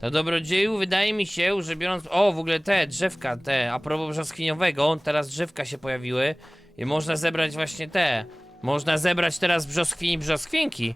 To dobrodzieju wydaje mi się, że biorąc... O, w ogóle te drzewka, te, a propos brzoskwiniowego, teraz drzewka się pojawiły i można zebrać właśnie te. Można zebrać teraz brzoskwini brzoskwinki.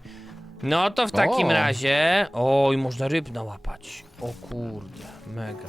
No to w takim O. razie... Oj, można ryb nałapać. O kurde, mega.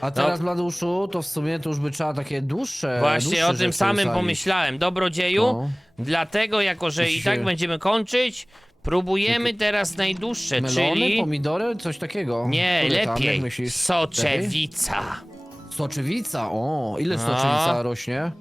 A teraz, Bladuszu, to w sumie to już by trzeba takie dłuższe No. Właśnie dłuższe o tym rzeczy samym pomyślałem. Dobrodzieju, No. dlatego jako, że i tak będziemy kończyć, próbujemy teraz najdłuższe, Melony, czyli... pomidory, coś takiego. Nie, Które tam, jak lepiej. myślisz? Soczewica. Lepiej? Soczewica, o, ile No. soczewica rośnie?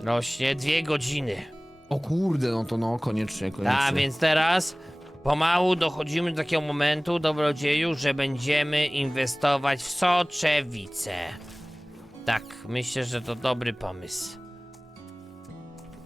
Rośnie dwie godziny. O kurde, no to no, koniecznie, koniecznie. A więc teraz pomału dochodzimy do takiego momentu, dobrodzieju, że będziemy inwestować w soczewicę. Tak, myślę, że to dobry pomysł.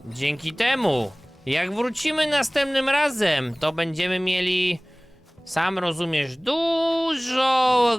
Dzięki temu, jak wrócimy następnym razem, to będziemy mieli, sam rozumiesz, dużo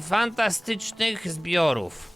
fantastycznych zbiorów.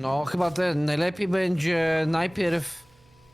No, chyba ten, najlepiej będzie najpierw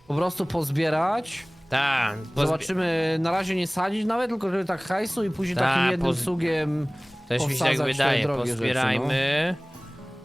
po prostu pozbierać. Tak, Zobaczymy, na razie nie sadzić nawet, tylko żeby tak hajsu i później Ta, takim jednym sugiem Też mi się tak wydaje. drogie rzeczy, no. Pozbierajmy.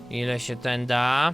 Ile się ten da.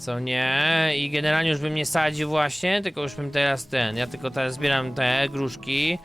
Co nie? I generalnie już bym nie sadził właśnie, tylko już bym teraz ten. Ja tylko teraz zbieram te gruszki.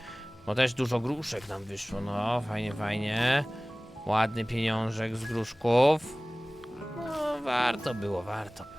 Bo też dużo gruszek nam wyszło, no. Fajnie, fajnie. Ładny pieniążek z gruszków. No, warto było, warto było.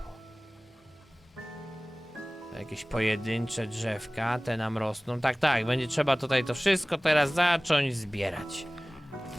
Jakieś pojedyncze drzewka, te nam rosną. Tak, tak, będzie trzeba tutaj to wszystko teraz zacząć zbierać.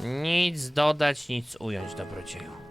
Nic dodać, nic ująć, dobrodzieju.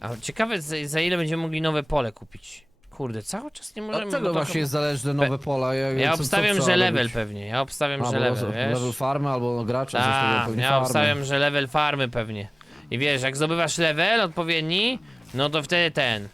A ciekawe, za, za ile będziemy mogli nowe pole kupić. Kurde, cały czas nie możemy... Od bo czego to właśnie jest zależne nowe pola? Ja, Ja co- co obstawiam, trzeba że level robić? pewnie. Ja obstawiam, że level, level, wiesz? level farmy albo gracza, coś takiego Tak, pewnie ja farmy. obstawiam, że level farmy pewnie. I wiesz, jak zdobywasz level odpowiedni, no to wtedy ten.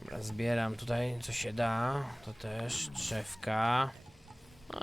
Dobra, zbieram tutaj co się da. To też drzewka.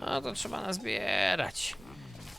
No to trzeba nazbierać.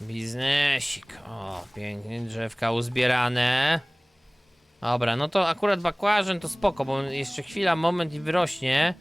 Biznesik. O, pięknie, drzewka uzbierane. Dobra, no to akurat bakłażan to spoko, bo jeszcze chwila, moment i wyrośnie.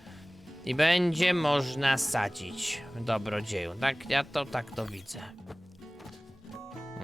I będzie można sadzić w dobrodzieju. Tak, ja to tak to widzę.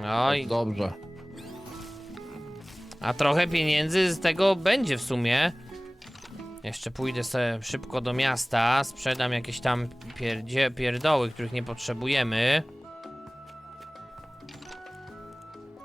No i, Dobrze. a trochę pieniędzy z tego będzie w sumie. Jeszcze pójdę sobie szybko do miasta, sprzedam jakieś tam pierdzie, pierdoły, których nie potrzebujemy.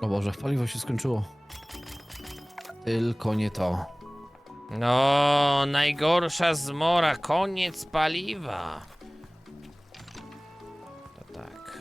O Boże, paliwo się skończyło. Tylko nie to. No, najgorsza zmora, koniec paliwa. To tak.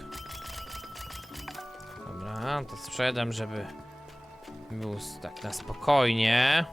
Dobra, to sprzedam, żeby był tak na spokojnie.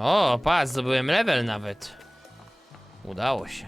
O, patrz, zdobyłem level nawet. Udało się.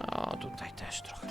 No, tutaj też trochę.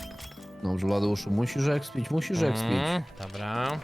Dobrze, Bladeuszu, musisz ekspić, musisz ekspić. Mm, dobra.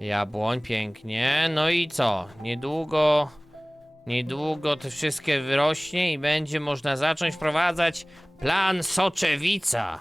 Jabłoń, pięknie. No i co? Niedługo, niedługo to wszystkie wyrośnie i będzie można zacząć wprowadzać plan Soczewica.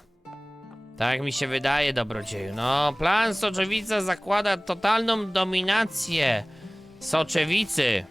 Tak mi się wydaje, dobrodzieju. No, plan Soczewica zakłada totalną dominację Soczewicy.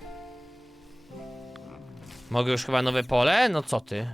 Mogę już chyba nowe pole? No co ty?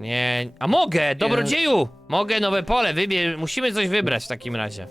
Nie. A mogę! Dobrodzieju! Mogę nowe pole, wybierz. Musimy coś wybrać w takim razie.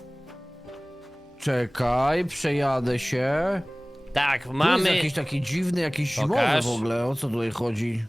Czekaj, przejadę się. Tak, Tu mamy. jest jakiś taki dziwny, jakiś zimowy Pokaż. w ogóle. O co tutaj chodzi?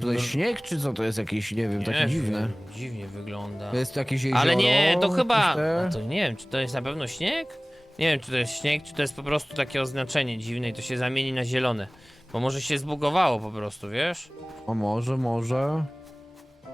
Tutaj No. śnieg czy co to jest jakiś, nie wiem, Nie taki wiem, dziwny. Dziwnie wygląda. Jest jakieś jezioro. Ale nie, to chyba. jakieś to nie wiem, czy to jest na pewno śnieg? Nie wiem, czy to jest śnieg, czy to jest po prostu takie oznaczenie dziwne i to się zamieni na zielone. Bo może się zbugowało po prostu, wiesz? O może, może.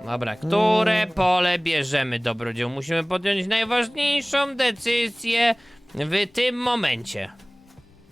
Dobra, które Mm. pole bierzemy, dobrodzieł? Musimy podjąć najważniejszą decyzję w tym momencie.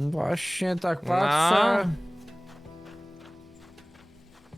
Właśnie tak No. patrzę.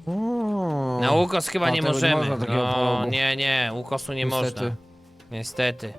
O, Na ukos chyba A, nie tego nie możemy. można takiego no, pologu. nie, nie, ukosu nie niestety. można. Niestety.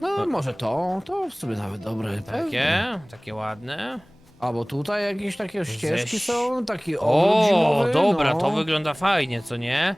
No może to, to w sumie nawet dobre. pewnie. Takie, takie ładne. A, bo tutaj jakieś takie ścieżki ś- są, taki ogród O, zimowy, dobra, no. to wygląda fajnie, co nie?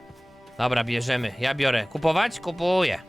Dobra, bierzemy. Ja biorę. Kupować? Kupuję.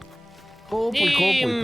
Kupuj, kupuj, pewnie.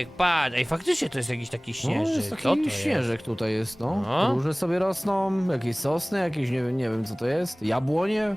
Myk, patrz. Ej, faktycznie to jest jakiś taki No, śnieżek. jest Co taki to jest? śnieżek tutaj jest, no. No. Róże sobie rosną, jakieś sosny, jakieś, nie wiem, nie wiem co to jest, jabłonie.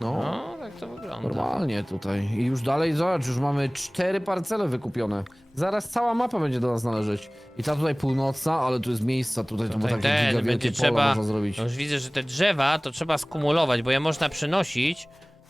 No, No, tak to wygląda. normalnie tutaj. I już dalej, zobacz, już mamy cztery parcele wykupione. Zaraz cała mapa będzie do nas należeć. I ta tutaj północna, ale tu jest miejsca, tutaj, to bo Tutaj takie ten, wielkie będzie pola trzeba... można zrobić. No już widzę, że te drzewa to trzeba skumulować, bo je można przynosić.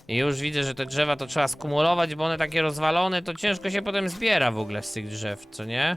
I już widzę, że te drzewa to trzeba skumulować, bo one takie rozwalone, to ciężko się potem zbiera w ogóle z tych drzew, co nie?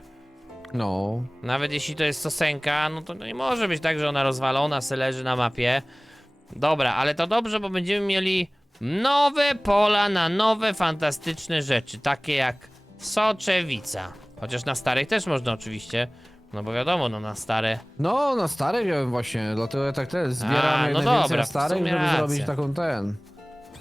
No, Nawet jeśli to jest sosenka, no to nie może być tak, że ona rozwalona se leży na mapie. Dobra, ale to dobrze, bo będziemy mieli nowe pola na nowe fantastyczne rzeczy, takie jak soczewica. Chociaż na starych też można oczywiście, no bo wiadomo, no na stare. no na stare wziąłem właśnie, dlatego ja tak też zbieram A, no najwięcej dobra, na w starych, sumie żeby racja. zrobić taką ten.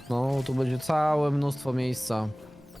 No, tu będzie całe mnóstwo miejsca.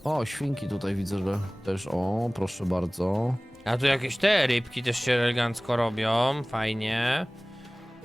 O, świnki tutaj widzę, że też, o, proszę bardzo. A tu jakieś te rybki też się elegancko robią, fajnie.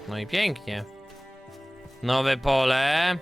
No i pięknie. Nowe pole.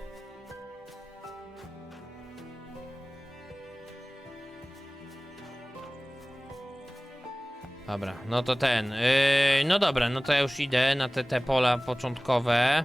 Dobra, no to ten. Yy, no dobra, no to ja już idę na te, te pola początkowe.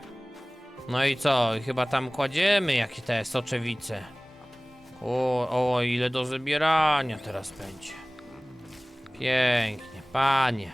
No i co? Chyba tam kładziemy jakie te soczewice. O, o, ile do zabierania teraz będzie. Pięknie, panie.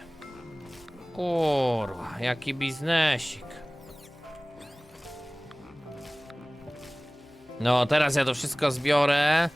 Kurwa, jaki biznesik. No, teraz ja to wszystko zbiorę.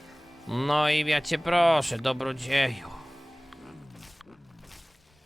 No i ja cię proszę, dobrodzieju.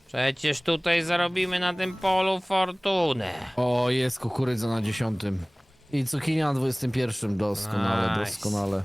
Przecież tutaj zarobimy na tym polu fortunę. O, jest kukurydza na dziesiątym. I cukinia na 21. Doskonale, Nice. doskonale.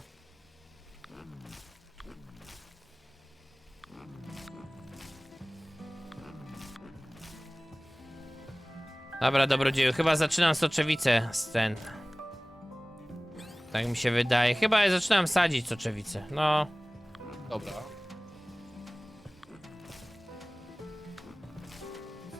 Dobra, dobrodzieju, chyba zaczynam soczewicę z ten. Tak mi się wydaje. Chyba ja zaczynam sadzić soczewicę. No. Dobra.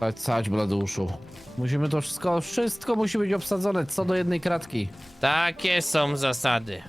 Sać, sać, bladuszu. Musimy to wszystko, wszystko musi być obsadzone, co do jednej kratki. Takie są zasady.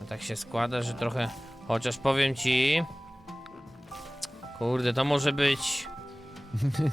No tak się składa, że trochę. Chociaż powiem ci. Kurde, to może być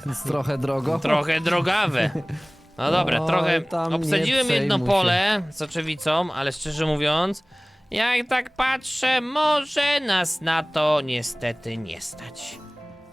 Jest trochę drogo. trochę drogawe. No dobra, Oj, trochę. tam nie Obsadziłem jedno przejmuj się. pole soczewicą, ale szczerze mówiąc, jak tak patrzę, może nas na to niestety nie stać.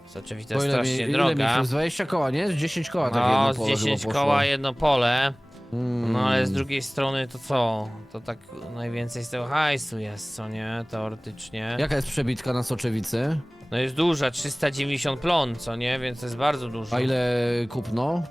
Soczewica Bo jest mi, strasznie ile droga. mi, z 20 koła, nie? Z 10 koła takie No, jedno z pole 10 chyba koła poszło. jedno pole. Mm. No ale z drugiej strony to co? To tak najwięcej z tego hajsu jest, co nie? Teoretycznie. Jaka jest przebitka na soczewicy? No jest duża, 390 plon, co nie? Więc to jest bardzo dużo. A ile kupno?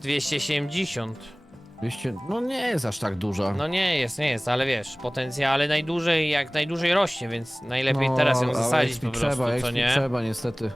270. 200... No nie jest aż tak duża. No nie jest, nie jest, ale wiesz, potencjale najdłużej, jak najdłużej rośnie, więc najlepiej no, teraz ją ale zasadzić po prostu, trzeba, co nie? trzeba niestety.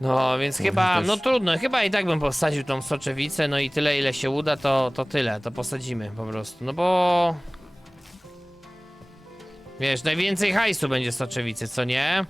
No, więc No, chyba, też- no trudno, chyba i tak bym posadził tą soczewicę, no i tyle ile się uda, to, to tyle, to posadzimy po prostu, no bo... Wiesz, najwięcej hajsu będzie soczewicy, co nie?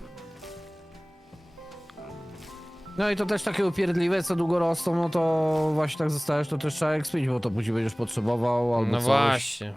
No i to też takie upierdliwe, co długo rosną, no to właśnie tak zostajesz, to też trzeba expić, bo to później będziesz potrzebował albo No coś. właśnie.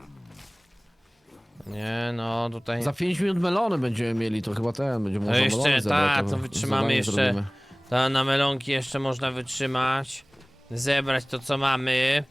Nie, no tutaj... Za 5 minut melony będziemy mieli, to chyba ten, będzie można jeszcze, melony zebrać, tak, to wytrzymamy zadanie jeszcze. zrobimy. Ta na melonki jeszcze można wytrzymać. Zebrać to co mamy.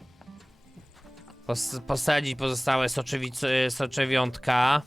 Pos posadzić pozostałe soczewice, soczewiątka.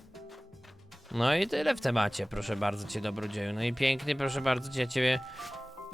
No i tyle w temacie, proszę bardzo cię dobrodzieju. No i piękny, proszę bardzo cię, ciebie.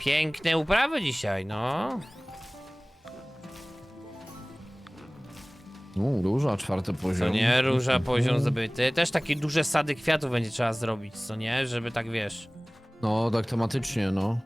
Piękne uprawy dzisiaj, no. No, duża, czwarty poziom. Co nie, róża poziom zdobyty. Też takie duże sady kwiatów będzie trzeba zrobić, co nie? Żeby tak wiesz. No, tak tematycznie, no.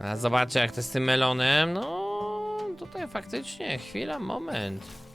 A zobaczę jak to z tym melonem. No tutaj faktycznie, chwila, moment.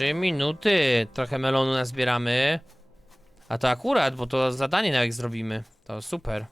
Trzy minuty. Trochę melonu nazbieramy. A to akurat, bo to zadanie nawet zrobimy. To super.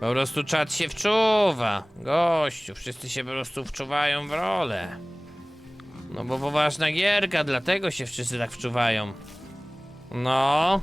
Po prostu czat się wczuwa. Gościu, wszyscy się po prostu wczuwają w rolę. No bo poważna gierka, dlatego się wszyscy tak wczuwają. No.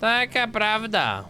Taka prawda.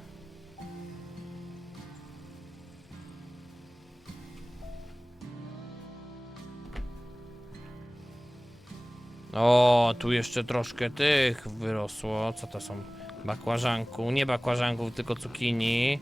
O, tu jeszcze troszkę tych wyrosło. Co to są? Bakłażanku. Nie bakłażanków, tylko cukinii.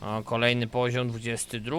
O, kolejny poziom 22.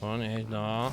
O nie, no.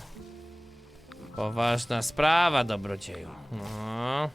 Poważna sprawa, dobrodzieju. No.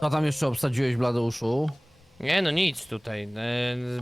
Co tam jeszcze obsadziłeś, Bladeuszu? Nie no nic tutaj, e,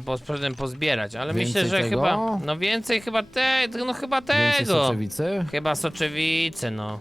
po, poszedłem pozbierać, ale Więcej myślę, że tego? chyba, no więcej chyba te, no chyba Więcej tego. soczewicy? Chyba soczewice, no.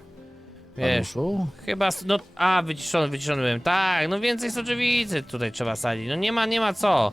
Wiesz, Bladeuszu? chyba, s- no, a wyciszony, wyciszony byłem, tak, no więcej soczewicy tutaj trzeba sadzić, no nie ma, nie ma co.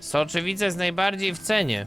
Soczewice jest najbardziej w cenie.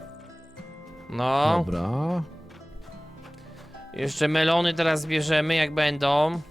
No, Dobra. jeszcze melony teraz bierzemy, jak będą.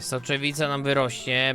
Soczewica nam wyrośnie,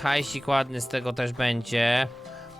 hajsik ładny z tego też będzie.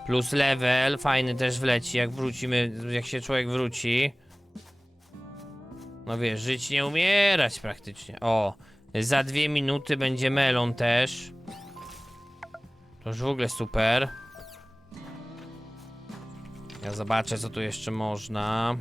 Plus level, fajny też wleci, jak wrócimy, jak się człowiek wróci. No wiesz, żyć nie umierać praktycznie. O, za dwie minuty będzie melon też. To już w ogóle super. Ja zobaczę, co tu jeszcze można.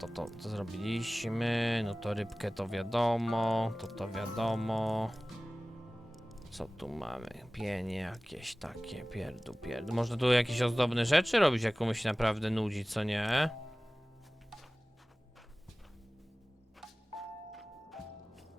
To, to, to zrobiliśmy. No to rybkę to wiadomo. To to wiadomo. Co tu mamy? Pienie jakieś takie, pierdu, pierdu. Można tu jakieś ozdobne rzeczy robić, jak komuś naprawdę nudzi, co nie?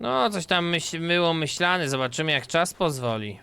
No, coś tam myśl, było myślane, zobaczymy jak czas pozwoli.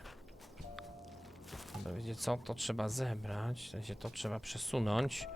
Dobra, wiecie co, to trzeba zebrać, w sensie to trzeba przesunąć.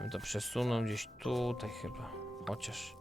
Bym to przesunął gdzieś tutaj chyba, chociaż,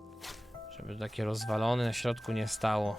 żeby takie rozwalone na środku nie stało.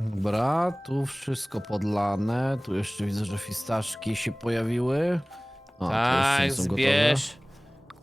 Dobra, tu wszystko podlane. Tu jeszcze widzę, że fistaszki się pojawiły. O, jeszcze tak, nie są gotowe. zbierz,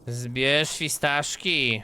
zbierz fistaszki.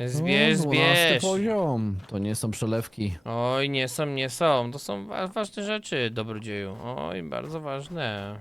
Zbierz, O, 12 zbierz. poziom. To nie są przelewki. Oj, nie są, nie są. To są wa ważne rzeczy, dobrodzieju. Oj, bardzo ważne.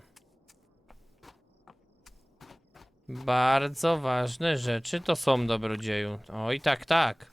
Bardzo ważne rzeczy to są, dobrodzieju. Oj, tak, tak.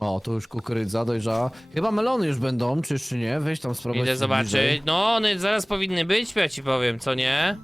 O, tu już kukurydza dojrzała. Chyba melony już będą, czy jeszcze nie? Weź tam sprawdź. Idę zobaczyć. No, one zaraz powinny być, ja ci powiem, co nie?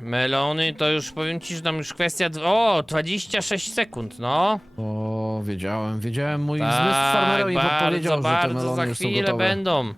Melony to już powiem ci, że tam już kwestia. O, 26 sekund, no. O, wiedziałem, wiedziałem. Mój zmysł Tak, farmera mi podpowiedział, bardzo, że te bardzo melony za już są chwilę gotowe. będą.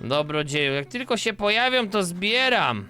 Dobrodzieju, jak tylko się pojawią, to zbieram.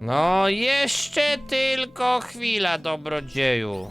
No, jeszcze tylko chwila, dobrodzieju.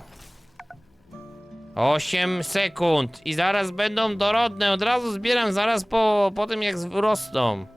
8 sekund i zaraz będą dorodne. Od razu zbieram, zaraz po, po tym jak wzrosną.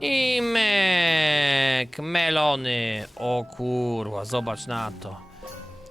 I mek, melony. O kurwa, zobacz na to.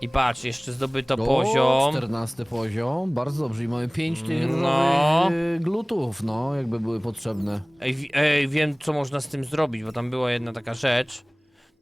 I patrz, jeszcze zdobyto O, poziom. 14 poziom, bardzo dobrze. I mamy 5 tych No. glutów, no, jakby były potrzebne. Ej, ej, wiem co można z tym zrobić, bo tam była jedna taka rzecz.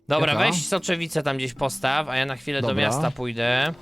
Dobra, Jaka? weź soczewicę tam gdzieś postaw, a ja na chwilę do Dobra. miasta pójdę.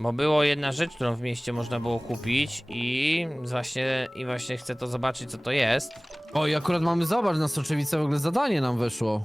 Bo było jedna rzecz, którą w mieście można było kupić i właśnie, i właśnie chcę to zobaczyć co to jest. O, i akurat mamy, zobacz, na soczewicę w ogóle zadanie nam weszło.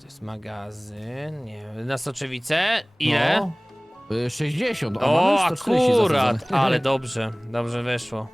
To jest magazyn, nie wiem, na soczewicę? Ile? No, y, 60, a o, mamy 140 akurat, zasadzone. ale dobrze, dobrze weszło.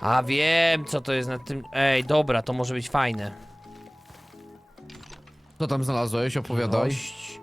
A wiem co to jest na tym, ej dobra, to może być fajne. Co tam znalazłeś? Opowiadaj. Ilość.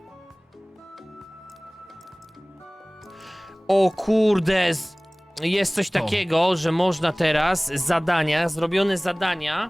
O kurde, z- jest coś Co? takiego, że można teraz zadania, zrobione zadania.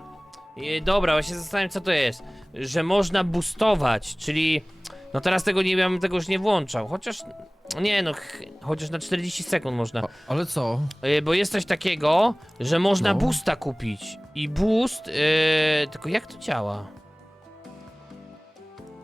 I, dobra, właśnie zastanawiam co to jest. Że można boostować, czyli. No teraz tego nie ja bym tego już nie włączał. Chociaż. Nie no, ch- chociaż na 40 sekund można. A, ale co? Y, Bo jest coś takiego, że można No. boosta kupić. I boost. Yy, tylko jak to działa?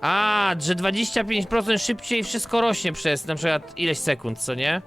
A, że 25% szybciej wszystko rośnie przez na przykład ileś sekund, co nie?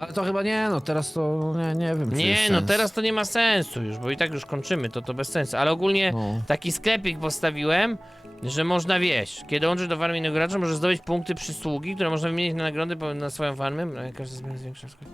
Ale to chyba nie, no teraz to nie, nie wiem. czy Nie, jest no sens. teraz to nie ma sensu już, bo i tak już kończymy, to to bez sensu. Ale ogólnie No. taki sklepik postawiłem, że można, wiesz, kiedy łączysz do farmy innego gracza, możesz zdobyć punkty przysługi, które można wymienić na nagrody po- na swoją farmę. No, Każda zmiana zwiększa skok-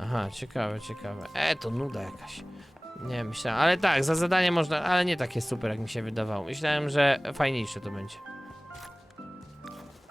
Aha, ciekawe, ciekawe. E, to nuda jakaś. Nie, myślałem, ale tak, za zadanie można, ale nie takie super, jak mi się wydawało. Myślałem, że fajniejsze to będzie.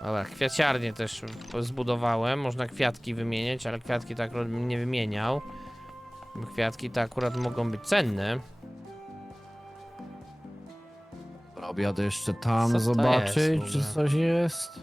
Dobra, kwiaciarnię też zbudowałem, można kwiatki wymieniać, ale kwiatki tak nie wymieniał. Kwiatki to akurat mogą być cenne. Robię jeszcze tam Co to zobaczyć, jest w czy ogóle? coś jest.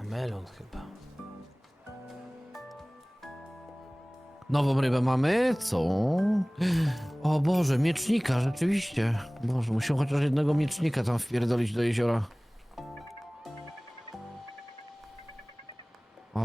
A melon chyba. Nową rybę mamy? Co? O Boże, miecznika, rzeczywiście. Boże, musimy chociaż jednego miecznika tam wpierdolić do jeziora.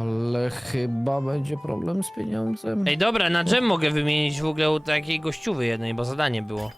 Ale chyba będzie problem z pieniądzem. Ej, dobra, na dżem mogę wymienić w ogóle u takiej gościuwy jednej, bo zadanie było.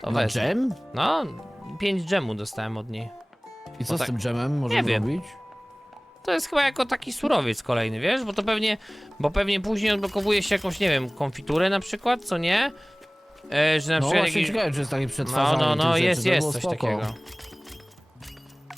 To Na dżem? No, 5 dżemu dostałem od niej. I co No z tak- tym dżemem możemy wiem. robić? To jest chyba jako taki surowiec kolejny, wiesz? Bo to pewnie, bo pewnie później odblokowuje się jakąś, nie wiem, konfiturę na przykład, co nie? E, że na No przykład właśnie jakiś... ciekawe, czy jest takie No, przetwarzanie no, no, tych jest, rzeczy, to jest było coś spoko. takiego.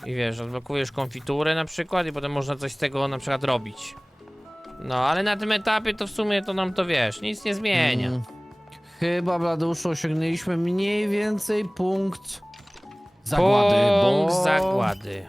I wiesz, odblokujesz konfiturę na przykład i potem można coś z tego na przykład robić. No, ale na tym etapie to w sumie to nam to wiesz, nic nie zmienia. Mm, Chyba, Bladeuszu, osiągnęliśmy mniej więcej punkt zagłady, Punkt bo... zagłady.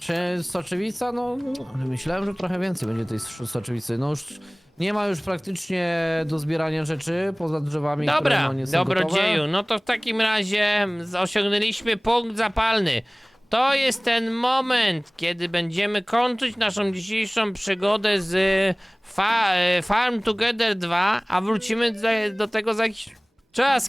Czy soczewica? No, no, myślałem, że trochę więcej będzie tej soczewicy. No już nie ma już praktycznie do zbierania rzeczy poza drzewami, które Dobra, no, nie są dobrodzieju, gotowe. no to w takim razie osiągnęliśmy punkt zapalny. To jest ten moment, kiedy będziemy kończyć naszą dzisiejszą przygodę z fa e, Farm Together 2, a wrócimy do, do tego za jakiś czas,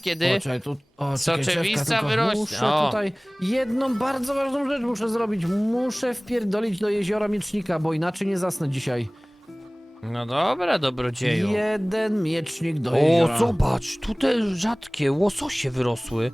kiedy... O, czekaj, tu, o, czekaj, tylko wyrośnie. Muszę O. tutaj jedną bardzo ważną rzecz muszę zrobić. Muszę wpierdolić do jeziora miecznika, bo inaczej nie zasnę dzisiaj. No dobra, dobrodzieju. Jeden miecznik do O, jeziora. zobacz, tutaj rzadkie łososie wyrosły.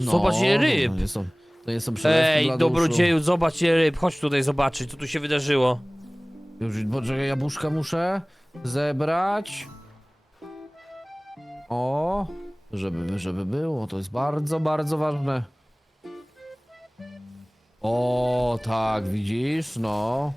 No, Zobacz je ryb. Są, to są przelewki Ej, dobrodzieju, zobacz je ryb. Chodź tutaj zobaczyć, co tu się wydarzyło. Już, poczekaj, jabłuszka muszę zebrać. O, żeby, żeby było, to jest bardzo, bardzo ważne. O, tak, widzisz, no.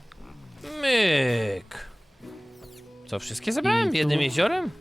Myk. Co, wszystkie zebrałem I tu- jednym jeziorem?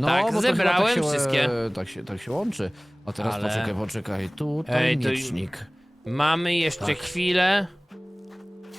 No, Tak, bo to chyba zebrałem tak się, wszystkie. e, Tak się, tak się łączy. A teraz Ale- poczekaj, poczekaj, tutaj Ej, to- miecznik. Mamy jeszcze Tak. chwilę.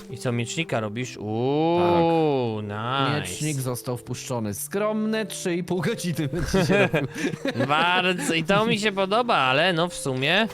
I co, miecznika robisz? Uuu, nice. Miecznik został wpuszczony. Skromne 3,5 godziny będzie się robił. Bardzo, i to mi się podoba, ale no w sumie,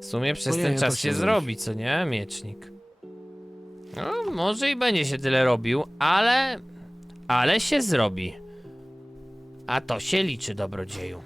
w sumie przez ten to czas się się zrobi. zrobi, co nie, miecznik. No, może i będzie się tyle robił, ale, ale się zrobi. A to się liczy, dobrodzieju.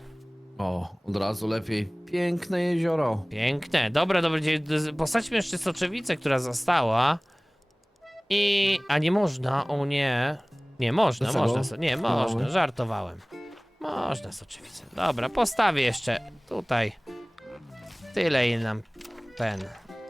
O, od razu lepiej. Piękne jezioro. Piękne. Dobra, dobrodzieju, posadźmy jeszcze soczewicę, która została. I, a nie można, o nie. Nie, można, Dlaczego? można, so- nie, można, żartowałem. Można soczewicę. Dobra, postawię jeszcze tutaj. Tyle ile nam ten.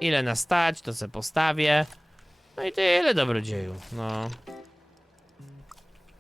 Ile nas stać, to sobie postawię. No i tyle dobrodzieju. No.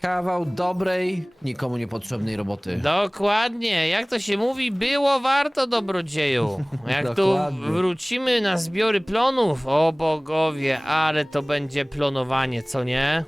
Kawał dobrej, nikomu niepotrzebnej roboty. Dokładnie, jak to się mówi, było warto dobrodzieju. Jak tu Dokładnie. wrócimy na zbiory plonów, o bogowie, ale to będzie plonowanie, co nie?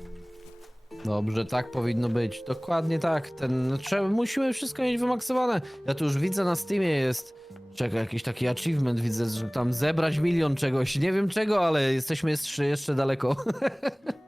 Dobrze, tak powinno być. Dokładnie tak. Ten, trzeba, musimy wszystko mieć wymaksowane. Ja tu już widzę na Steamie jest. Czekaj, jakiś taki achievement widzę, że tam zebrać milion czegoś. Nie wiem czego, ale jesteśmy jeszcze, jeszcze daleko.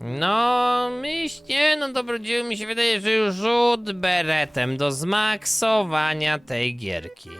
No, myślę, no dobrodzieju, mi się wydaje, że już rzut beretem do zmaksowania tej gierki.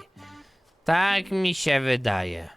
Tak mi się wydaje.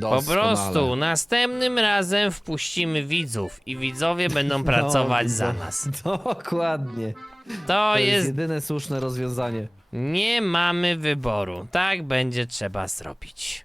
Po prostu następnym razem wpuścimy widzów i widzowie będą pracować No, za widzę. nas. Dokładnie. To To jest jest jedyne słuszne rozwiązanie. Nie mamy wyboru. Tak będzie trzeba zrobić.